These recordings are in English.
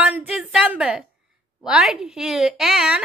on December. Right here and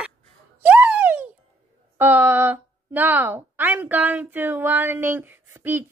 yay! Uh, no, I'm going to Running Speech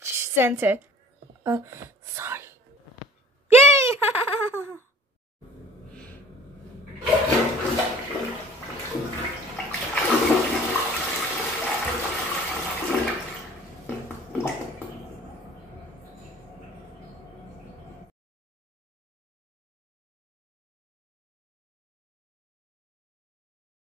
Center. Uh, sorry. Yay!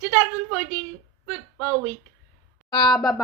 2014 football week. Ba